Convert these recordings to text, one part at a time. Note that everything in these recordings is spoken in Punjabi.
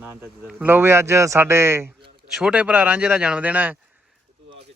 ਨਾਂ ਤਾਂ ਜਿਹਦਾ ਲੋ ਵੀ ਅੱਜ ਸਾਡੇ ਛੋਟੇ ਭਰਾ ਰਾਂਝੇ ਦਾ ਜਨਮ ਦਿਨ ਹੈ।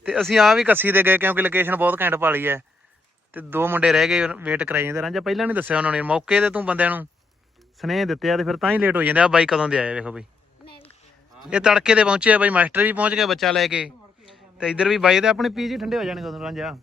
ਤੇ ਅਸੀਂ ਆ ਵੀ ਕੱਸੀ ਦੇ ਗਏ ਕਿਉਂਕਿ ਲੋਕੇਸ਼ਨ ਬਹੁਤ ਘੈਂਟ ਪਾਲੀ ਹੈ। ਤੇ ਦੋ ਮੁੰਡੇ ਰਹਿ ਗਏ ਵੇਟ ਕਰਾਈ ਜਾਂਦੇ ਰਾਂਝਾ। ਪਹਿਲਾਂ ਨਹੀਂ ਦੱਸਿਆ ਉਹਨਾਂ ਨੇ, ਮੌਕੇ ਤੇ ਤੂੰ ਬੰਦਿਆਂ ਨੂੰ ਸਨੇਹ ਦਿੱਤੇ ਆ ਤੇ ਫਿਰ ਤਾਂ ਹੀ ਲੇਟ ਹੋ ਜਾਂਦੇ ਆ। ਬਾਈ ਕਦੋਂ ਦੇ ਆਏ ਵੇਖੋ ਬਈ। ਇਹ ਤੜਕੇ ਦੇ ਪਹੁੰਚੇ ਆ ਬਾਈ, ਮਾਸਟਰ ਵੀ ਪਹੁੰਚ ਗਿਆ ਬੱਚਾ ਲੈ ਕੇ। ਤੇ ਇੱਧਰ ਵੀ ਬਾਈ ਤੇ ਆਪਣੇ ਪੀਜੀ ਠੰਡੇ ਹੋ ਜਾਣੇ ਕਦੋਂ ਰਾਂਝਾ।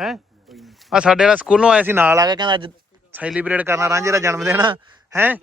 ਹੈ? ਆ ਸਾਡੇ ਵਾਲਾ ਸਕੂਲੋਂ ਆਇਆ ਸੀ, ਨਾਲ ਆ ਕੇ ਕਹਿੰਦਾ ਅੱਜ ਸੈਲੀਬ੍ਰੇਟ ਕਰਨਾ ਰਾਂਝੇ ਦਾ ਜਨਮ ਦਿਨ ਹੈ?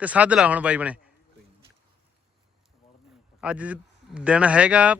ਤੇ ਸੱਦ ਲਾ ਹੁਣ ਬਾਈ ਬਣੇ। ਅੱਜ ਦਿਨ ਹੈਗਾ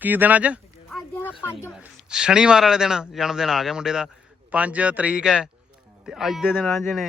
ਕੀ ਦਿਨ ਅੱਜ? ਅੱਜ ਪੰਜ। ਸ਼ਨੀਵਾਰ ਵਾਲੇ ਦਿਨ ਜਨਮ ਦਿਨ ਆ ਗਿਆ ਮੁੰਡੇ ਦਾ। 5 ਤਰੀਕ ਹੈ ਤੇ ਅੱਜ ਦੇ ਦਿਨ ਰਾਂਝੇ ਨੇ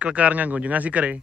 ਕਲਕਾਰੀਆਂ ਗੁੰਜੀਆਂ ਸੀ ਘਰੇ।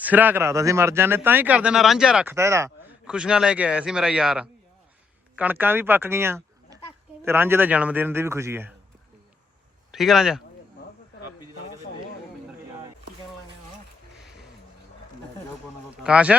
ਸਿਰਾ ਕਰਾਤਾ ਸੀ ਮਰ ਜਾਣੇ ਤਾਂ ਹੀ ਕਰ ਦੇਣਾ ਰਾਂਝਾ ਰੱਖਦਾ ਇਹਦਾ। ਖੁਸ਼ੀਆਂ ਲੈ ਕੇ ਆਇਆ ਸੀ ਮੇਰਾ ਯਾਰ। ਕਣਕਾਂ ਵੀ ਪੱਕ ਗਈਆਂ ਤੇ ਰਾਂਝੇ ਦਾ ਜਨਮ ਦਿਨ ਦੀ ਵੀ ਖੁਸ਼ੀ ਹੈ। ਠੀਕ ਹੈ ਰਾਂਝਾ? ਕਾਸ਼?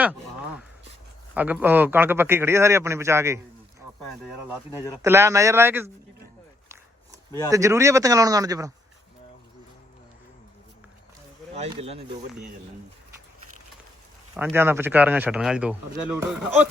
ਅੱਗ ਉਹ ਕਣਕ ਪੱਕੀ ਖੜੀ ਹੈ ਸਾਰੀ ਆਪਣੀ ਬਚਾ ਕੇ। ਆ ਭੈਣ ਤੇ ਯਾਰ ਲਾਤੀ ਨਜ਼ਰ। ਤੇ ਲੈ ਨਜ਼ਰ ਲਾਇਆ ਕਿ ਤੇ ਜ਼ਰੂਰੀ ਹੈ ਬੱਤੀਆਂ ਲਾਉਣ ਗਾਣ ਚ ਫਿਰ। ਆਈ ਚੱਲਣ ਨੇ ਦੋ ਵੱਡੀਆਂ ਚੱਲਣ ਨੇ। ਅੰਜਾਂ ਦਾ ਪਚਕਾਰੀਆਂ ਛੱਡਣੀਆਂ ਅੱਜ ਦੋ। ਅਰਜਾ ਲੋਟ ਉਹ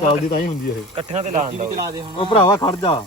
ਚੱਲਦੀ ਤਾਂ ਹੀ ਹੁੰਦੀ ਇਹ। ਇਕੱਠਿਆਂ ਤੇ ਲਾਉਣ ਚਲਾ ਦੇ ਹੁਣ ਉਹ ਭਰਾਵਾ ਖੜ ਜਾ।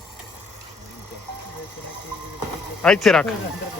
ਇੱਥੇ ਰੱਖ।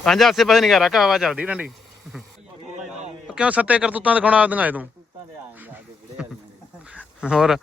ਅੰਜਾ ਆਸੇ ਪਾਸੇ ਨਹੀਂ ਗਾ ਰੱਖ ਹਵਾ ਚੱਲਦੀ ਠੰਡੀ ਕਿਉਂ ਸੱਤੇ ਕਰਤੂਤਾਂ ਦਿਖਾਉਣਾ ਆਦੀਆਂ ਇਹ ਤੂੰ ਤਾਂ ਦੇ ਆ ਜਾਂਦਾ ਦੇ ਬੁੜੇ ਵਾਲੀਆਂ ਹੋਰ?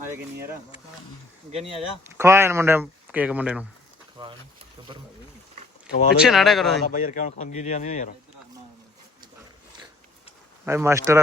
ਆਏ ਕਿ ਨਹੀਂ ਯਾਰ? ਗਨੀ ਆ ਜਾ? ਖਵਾ ਇਹਨ ਮੁੰਡੇ ਕੇਕ ਮੁੰਡੇ ਨੂੰ। ਪਿੱਛੇ ਨਾ ਹਟਿਆ ਕਰੋ ਤੁਸੀਂ। ਬਾਈ ਯਾਰ ਕਿਉਂ ਖੰਗੀ ਦੀ ਆਂਦੀ ਯਾਰ? ਐ ਮਾਸਟਰ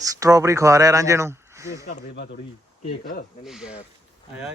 ਸਟ੍ਰਾਬੇਰੀ ਖਵਾ ਰਿਹਾ ਰਾਂਝੇ ਨੂੰ। ਕੇਸ ਘੱਟ ਦੇ ਬਾ ਥੋੜੀ ਕੇਕ ਨਹੀਂ ਗੈਰ ਆਇਆ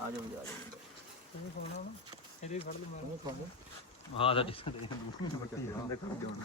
ਆ ਜਾ ਆ ਹਾਂ ਸਾਡੀ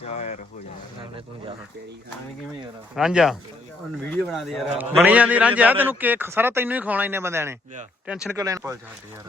ਜਾ ਯਾਰ ਹੋ ਜਾ ਨਾਲੇ ਤੂੰ ਜਾ ਕਿਵੇਂ ਯਾਰ ਰਾਂਝਾ। ਹੁਣ ਵੀਡੀਓ ਬਣਾ ਦੇ ਯਾਰ। ਬਣੀ ਜਾਂਦੀ ਰਾਂਝਾ ਤੈਨੂੰ ਕੇਕ ਸਾਰਾ ਤੈਨੂੰ ਹੀ ਖਵਾਉਣਾ ਇੰਨੇ ਬੰਦਿਆਂ ਨੇ। ਟੈਨਸ਼ਨ ਕਿਉਂ ਲੈਣਾ?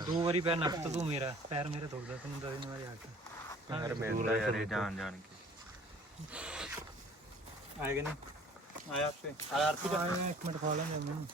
ਦੋ ਵਾਰੀ ਪੈਰ ਨੱਪ ਤੂੰ ਮੇਰਾ ਪੈਰ ਮੇਰੇ ਦੁਖਦਾ ਤੈਨੂੰ ਦਸ ਵਾਰੀ ਆ ਕੇ ਯਾਰ ਮੇਰਾ ਯਾਰ ਇਹ ਜਾਣ ਜਾਣ ਕੇ। ਆਏਗਾ ਨਹੀਂ? ਆਇਆ ਆਪੇ। ਆਇਆ ਆਰਤੀ ਆਇਆ ਇੱਕ ਮਿੰਟ ਖਾ ਲੈਂਦੇ ਮੈਨੂੰ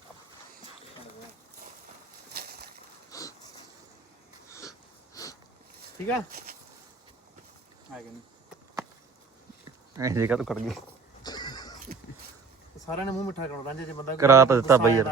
ਠੀਕ ਆ? ਆਏਗਾ ਨਹੀਂ ਐ ਜੇਗਾ ਤੂੰ ਕਰ ਗਈ ਸਾਰਿਆਂ ਨੇ ਮੂੰਹ ਮਿੱਠਾ ਕਰਾਉਣਾ ਰਾਂਝੇ ਜੇ ਬੰਦਾ ਕਰਾ ਤਾਂ ਦਿੱਤਾ ਬਾਈ ਯਾਰ।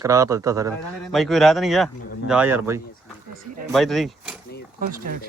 ਕਰਾ। ਤਾਂ ਦਿੱਤਾ ਸਾਰਿਆਂ ਨੂੰ। ਬਾਈ ਕੋਈ ਰਾਹ ਤਾਂ ਨਹੀਂ ਗਿਆ? ਜਾ ਯਾਰ ਬਾਈ। ਬਾਈ ਤੁਸੀਂ?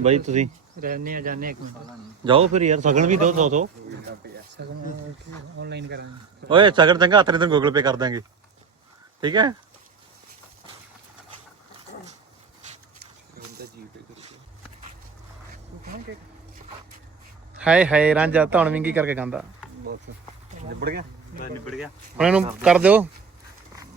ਬਾਈ ਤੁਸੀਂ? ਰਹਿਣੇ ਆ ਜਾਣੇ ਇੱਕ ਮਿੰਟ। ਜਾਓ ਫਿਰ ਯਾਰ ਸਗਣ ਵੀ ਦੋ ਦੋ ਦੋ। ਸਗਨ ਆਨਲਾਈਨ ਕਰਾਂਗੇ। ਓਏ ਸਗਣ ਚੰਗਾ ਹੱਥ ਨੇ ਤੈਨੂੰ ਗੂਗਲ ਪੇ ਕਰ ਦਾਂਗੇ। ਠੀਕ ਹੈ? ਹਾਏ ਹਾਏ ਰਾਂਝਾ ਧੌਣ ਵਿੰਗੀ ਕਰਕੇ ਖਾਂਦਾ। ਬਸ। ਨਿਬੜ ਗਿਆ? ਨਿਬੜ ਗਿਆ। ਹੁਣ ਇਹਨੂੰ ਕਰ ਦਿਓ।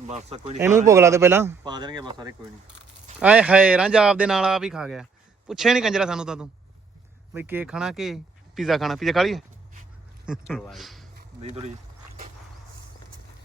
ਬਸ ਕੋਈ ਇਹਨੂੰ ਵੀ ਭੋਗ ਲਾ ਦੇ ਪਹਿਲਾਂ। ਪਾ ਦੇਣਗੇ ਬਸ ਸਾਰੇ ਕੋਈ ਨਹੀਂ ਆਏ ਹਾਏ ਰਾਂਝਾ ਆਪਦੇ ਨਾਲ ਆਪ ਹੀ ਖਾ ਗਿਆ। ਪੁੱਛਿਆ ਨਹੀਂ ਕੰਜਰਾ ਸਾਨੂੰ ਤਾਂ ਤੂੰ। ਬਈ ਕੇਕ ਖਾਣਾ ਕਿ ਪੀਜ਼ਾ ਖਾਣਾ? ਪੀਜ਼ਾ ਖਾ ਲਈਏ? ਨਹੀਂ ਥੋੜੀ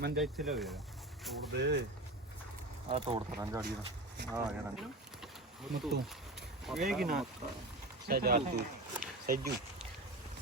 ਮੈਂ ਤਾਂ ਇੱਥੇ ਲੱਗ ਗਿਆ ਤੋੜ ਦੇ। ਆ ਤੋੜਤਾ ਰਾਂ ਜਾੜੀ ਦਾ। ਆ ਆ ਗਿਆ ਰੰਗ ਮੁੱਤੂ। ਇਹ ਕੀ ਨਾ? ਸਜਾਤੂ ਸੱਜੂ।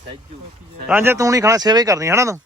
ਸੱਜੂ ਰਾਂਝਾ ਤੂੰ ਨਹੀਂ ਖਾਣਾ ਸੇਵਾ ਹੀ ਕਰਨੀ ਹਨਾ ਤੂੰ?